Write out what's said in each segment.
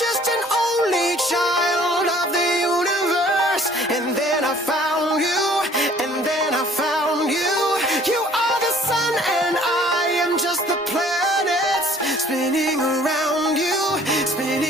just an only child of the universe, and then I found you, and then I found you. You are the sun, and I am just the planets spinning around you, spinning.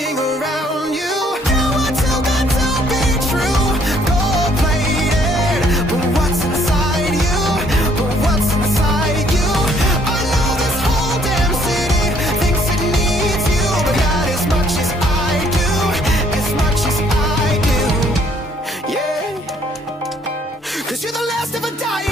Cause you're the last of a dying